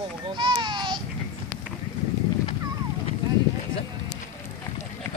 Oh,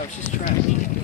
she's trying to.